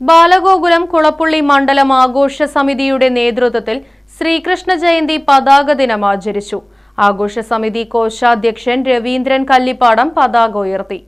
Balagokulam Kulappully മണ്ഡലം ആഘോഷ സമിതിയുടെ നേതൃത്വത്തിൽ ശ്രീകൃഷ്ണ ജയന്തി പതാക ദിനം ആചരിച്ചു. ആഘോഷ സമിതി കോശാധ്യക്ഷൻ രവീന്ദ്രൻ കല്ലിപ്പാടം പതാക ഉയർത്തി.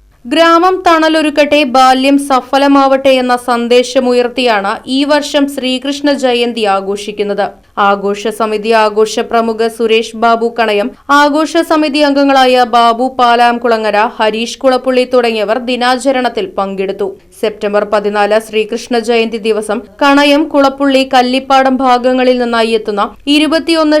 ഗ്രാമം തണലൊരുക്കട്ടെ ബാല്യം സഫലമാവട്ടെ എന്ന സന്ദേശമുയർത്തിയാണ് ഈ വർഷം ശ്രീകൃഷ്ണ ജയന്തി ആഘോഷിക്കുന്നത്. ആഘോഷ സമിതി ആഘോഷ പ്രമുഖ സുരേഷ് ബാബു കണയം ആഘോഷ സമിതി അംഗങ്ങളായ ബാബു പാലാംകുളങ്ങര ഹരീഷ് കുളപ്പുള്ളി തുടങ്ങിയവർ ദിനാചരണത്തിൽ പങ്കെടുത്തു. സെപ്റ്റംബർ പതിനാല് ശ്രീകൃഷ്ണ ജയന്തി ദിവസം കണയം കുളപ്പുള്ളി കല്ലിപ്പാടം ഭാഗങ്ങളിൽ നിന്നായി എത്തുന്ന ഇരുപത്തിയൊന്ന്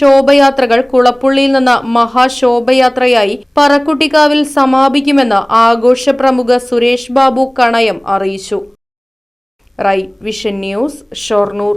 ശോഭയാത്രകൾ കുളപ്പുള്ളിയിൽ നിന്ന് മഹാശോഭയാത്രയായി പറക്കുട്ടിക്കാവിൽ സമാപിക്കുമെന്ന് ആഘോഷ പ്രമുഖ സുരേഷ് ബാബു കണയം അറിയിച്ചു. Rai vision news Shoranur.